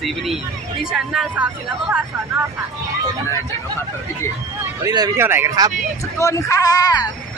ศรีวณีดิฉันนางสาวศิลปภาสอนนอกค่ะผมนายจักรพัฒน์เปิดพิจิตรวันนี้เราไปเที่ยวไหนกันครับสกลค่ะ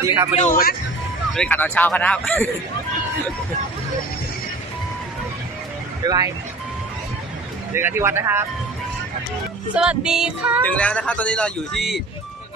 นี่ครับมาดูบรรยากาศตอนเช้าครับบ๊ายบายเจอกันที่วัดนะครับ สวัสดีค่ะ ถึงแล้วนะครับตอนนี้เราอยู่ที่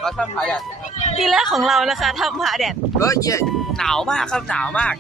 วัดถ้ำผาแดดนะครับที่แรกของเรานะคะทำผาแดดก็เย็นหนาวมากครับหนาวมาก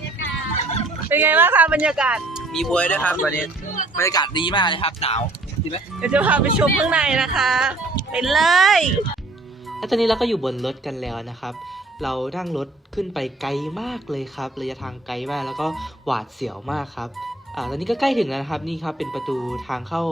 เป็นไงบ้างคะบรรยากาศ มีบวยด้วยครับตอนนี้ บรรยากาศดีมากเลยครับหนาวดีไหมเดี๋ยวจะพาไปชมข้างในนะคะเป็นเลยและตอนนี้เราก็อยู่บนรถกันแล้วนะครับ เรานั่งรถขึ้นไปไกลมากเลยครับ ระยะทางไกลมากแล้วก็หวาดเสียวมากครับอ่าตอนนี้ก็ใกล้ถึงแล้วนะครับนี่ครับเป็นประตูทางเข้า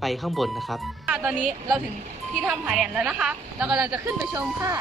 ไปข้างบนนะครับค่ะตอนนี้เราถึงที่ถ้ำผาแดดแล้วนะคะ เรากำลังจะขึ้นไปชมค่ะ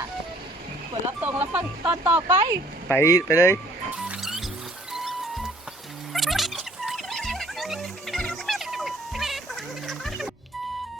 กดรับตรงแล้วฟังตอนต่อไป ไปไปเลย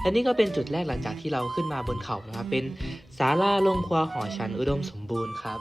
และนี่ก็เป็นจุดแรกหลังจากที่เราขึ้นมาบนเขานะครับ เป็นศาลาลงครัวหอชันอุดมสมบูรณ์ครับ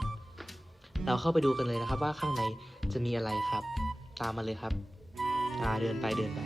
เราเข้าไปดูกันเลยนะครับว่าข้างในจะมีอะไรครับ ตามมาเลยครับอ่าเดินไปเดินไป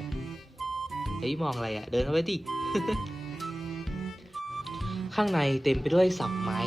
เฮ้ยมองอะไรอะ่ะ เดินเข้าไปดิข้างในเต็มไปด้วยเสาไม้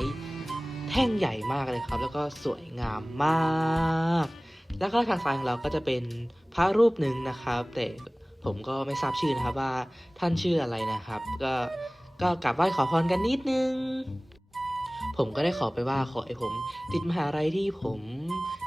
แท่งใหญ่มากเลยครับ แล้วก็สวยงามมาก แล้วก็ทางซ้ายของเราก็จะเป็นพระรูปหนึ่งนะครับ แต่ ผมก็ไม่ทราบชื่อนะครับว่าท่านชื่ออะไรนะครับ ก็ก็กราบไหว้ขอพรกันนิดนึง ผมก็ได้ขอไปว่าขอให้ผม ติดมหาลัยที่ผม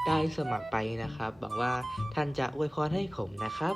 ได้สมัครไปนะครับหวังว่าท่านจะอวยพรให้ผมนะครับ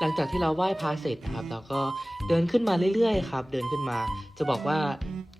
หลังจากที่เราไหว้พระเสร็จนะครับเราก็เดินขึ้นมาเรื่อยๆครับ เดินขึ้นมา จะบอกว่า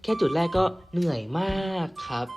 แค่จุดแรกก็เหนื่อยมากครับ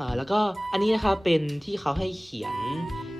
อ่าแล้วก็อันนี้นะครับเป็นที่เขาให้เขียน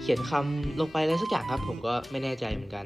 เขียนคำลงไปอะไรสักอย่างครับ ผมก็ไม่แน่ใจเหมือนกัน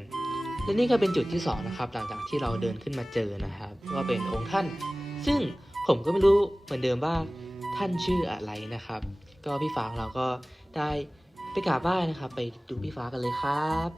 และนี่ก็เป็นจุดที่สองนะครับหลังจากที่เราเดินขึ้นมาเจอนะครับว่าเป็นองค์ท่าน ซึ่งผมก็ไม่รู้เหมือนเดิมว่าท่านชื่ออะไรนะครับ ก็พี่ฟ้าเราก็ได้ไปกราบไหว้นะครับ ไปดูพี่ฟ้ากันเลยครับ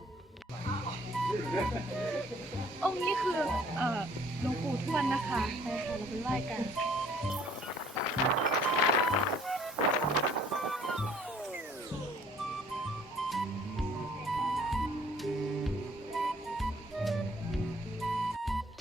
องค์นี้คือเอ่อหลวงปู่ทวดนะคะใช่ค่ะเราไปไหว้กัน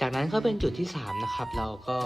จากนั้นก็เป็นจุดที่ 3 นะครับ เราก็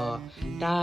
ได้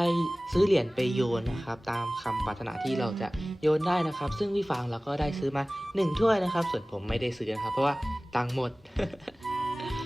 ซื้อเหรียญไปโยนนะครับ ตามคำปรารถนาที่เราจะโยนได้นะครับ ซึ่งพี่ฟางเราก็ได้ซื้อมา 1 ถ้วยนะครับ ส่วนผมไม่ได้ซื้อนะครับ เพราะว่าตังค์หมด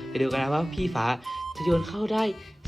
ไปดูกันนะว่าพี่ฟ้าจะโยนเข้าได้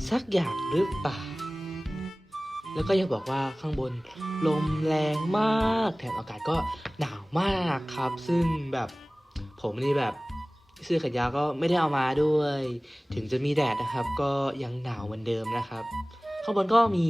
สักอย่างหรือเปล่า แล้วก็ยากบอกว่าข้างบนลมแรงมาก แถมอากาศก็หนาวมากครับ ซึ่งแบบผมนี่แบบ เสื้อแขนยาวก็ไม่ได้เอามาด้วย ถึงจะมีแดดนะครับ ก็ยังหนาวเหมือนเดิมนะครับข้างบนก็มี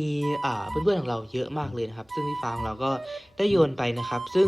เพื่อนๆของเราเยอะมากเลยนะครับ ซึ่งพี่ฟางเราก็ได้โยนไปนะครับ ซึ่ง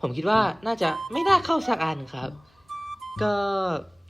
ผมคิดว่าน่าจะไม่น่าเข้าสักอันครับ ก็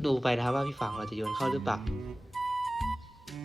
ดูไปนะครับว่าพี่ฟางเราจะโยนเข้าหรือเปล่า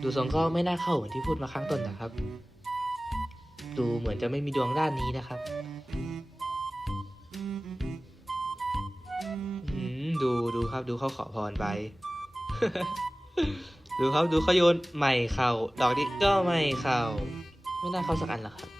ดูทรงก็ไม่น่าเข้าเหมือนที่พูดมาข้างต้นนะครับ ดูเหมือนจะไม่มีดวงด้านนี้นะครับ ดูดูครับดูเขาขอพรไป ดูครับดูเขาโยนใหม่เข่าดอกนี้ก็ไม่เข่าไม่น่าเข้าสักอันหรอกครับ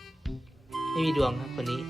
ไม่มีดวงครับคนนี้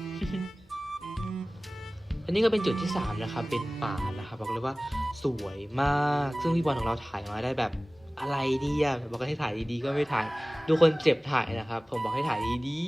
อันนี้ก็เป็นจุดที่สามนะครับ เป็นป่านะครับบอกเลยว่าสวยมากซึ่งพี่บอลของเราถ่ายมาได้แบบอะไรดีอะบอกให้ถ่ายดีๆก็ไม่ถ่าย ดูคนเจ็บถ่ายนะครับ ผมบอกให้ถ่ายดี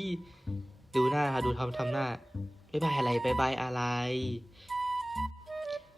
ๆดูหน้าครับดูทำทำหน้าบายบายอะไรบายบายอะไร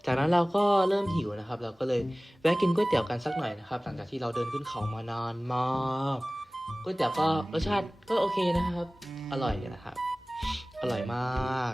จากนั้นเราก็เริ่มหิวนะครับ เราก็เลยแวะกินก๋วยเตี๋ยวกันสักหน่อยนะครับ หลังจากที่เราเดินขึ้นเขามานานมากก๋วยเตี๋ยวก็รสชาติก็โอเคนะครับ อร่อยนะครับ อร่อยมาก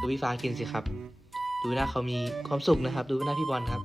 ดูพี่ฟ้ากินสิครับ ดูหน้าเขามีความสุขนะครับ ดูหน้าพี่บอลครับ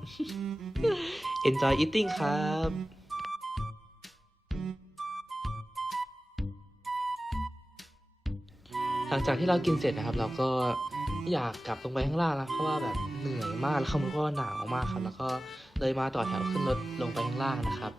enjoy eating ครับหลังจากที่เรากินเสร็จนะครับ เราก็ อยากกลับลงไปข้างล่างแล้วเพราะว่าแบบเหนื่อยมากแล้วข้างบนก็หนาวมากครับ แล้วก็เลยมาต่อแถวขึ้นรถลงไปข้างล่างนะครับ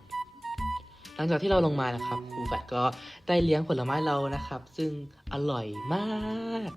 หลังจากที่เราลงมานะครับครูแฟดก็ได้เลี้ยงผลไม้เรานะครับ ซึ่งอร่อยมาก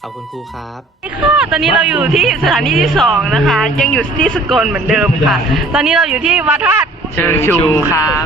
ขอบคุณครูครับค่ะ ตอนนี้เราอยู่ที่สถานีที่สองนะคะ ยังอยู่ที่สกลเหมือนเดิมค่ะ ตอนนี้เราอยู่ที่วัดธาตุเชิงชูครับ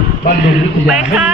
ไปค่ะ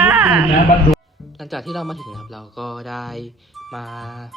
หลังจากที่เรามาถึงนะครับเราก็ได้ มา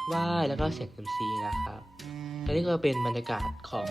ไหว้แล้วก็เสียงเซยมซีนะครับและนี่ก็เป็นบรรยากาศของ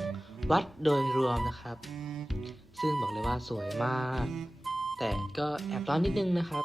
วัดโดยรวมนะครับ ซึ่งบอกเลยว่าสวยมาก แต่ก็แอบร้อนนิดนึงนะครับ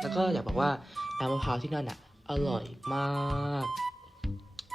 แล้วก็อยากบอกว่าน้ำมะพร้าวที่นั่นอะ อร่อยมาก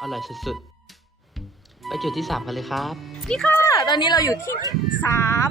อร่อยสุดๆ ไปจุดที่ 3 กันเลยครับค่ะ ตอนนี้เราอยู่ที่สาม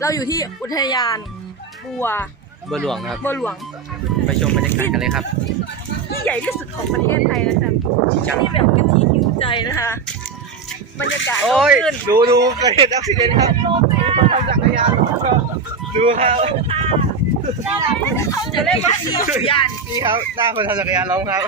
เราอยู่ที่อุทยานบัวบัวหลวงครับบัวหลวง ไปชมบรรยากาศกันเลยครับ ที่ใหญ่ที่สุดของประเทศไทยนะคะจังที่แบบเป็นที่ฮิวใจนะคะบรรยากาศโอ้ยร่มรื่นดูดูเกิดเหตุอุบิเหตุครับทำจักรยานดูครับจะเล่นมาขี่จักรยานนี่ครับหน้าคนทำจักรยานล้มครับ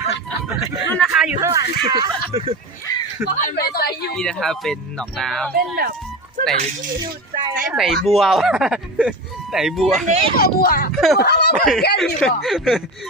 นู่นนะคะอยู่ข้างหลังค่ะก็ให้เป็นใจอยู่นี่นะครับเป็นหนองน้เป็นแบบำ ไหนฮิวใจไหนบัววะไหนบัวเด็กบัวบัวแค่นี้บ่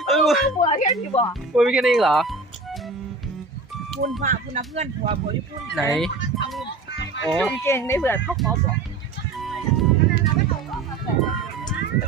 เออบัวแค่นี้บ่บัวมีแค่นี้เองเหรอคุณพระคุณนะเพื่อนผัวผัวญี่ปุ่นไหนโอ้เก่งในเบื่อเขาขอบอก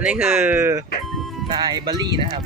นี่คือนายบัลลี่นะครับ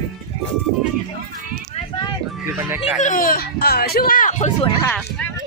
คือบรรยากาศคือเอ่อชื่อว่าคนสวยค่ะ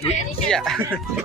นี่อะ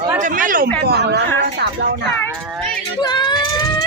เราจะไม่หลงกล่องแล้วโทรศัพท์เราหนา ว้า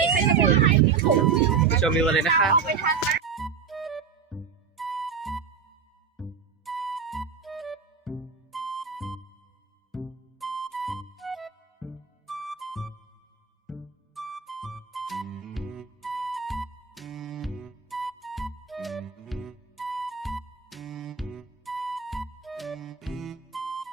ยใครจะไปถ่ายที่ผมชมวิวกันเลยนะครั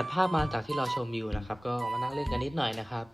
ตัดภาพมาจากที่เราชมวิวนะครับ ก็มานั่งเล่นกันนิดหน่อยนะครับ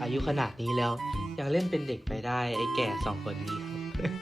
อายุขนาดนี้แล้ว ยังเล่นเป็นเด็กไปได้ไอ้แก่สองคนนี้ครับ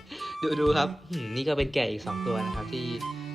ดูดูครับนี่ก็เป็นแก่อีกสองตัวนะครับ ที่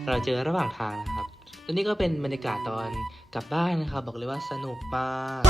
เราเจอระหว่างทางนะครับแล้วนี่ก็เป็นบรรยากาศตอนกลับบ้านนะครับ บอกเลยว่าสนุกมาก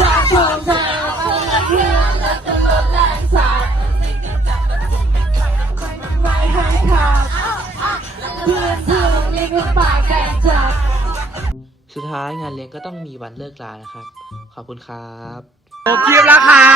สุดท้ายงานเลี้ยงก็ต้องมีวันเลิกลานะครับ ขอบคุณครับจบคลิปแล้วครั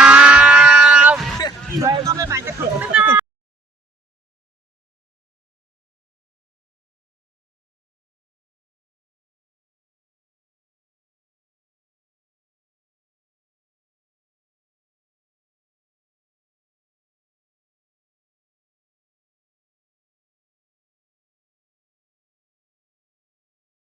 บก็ไม่หมายจะถึง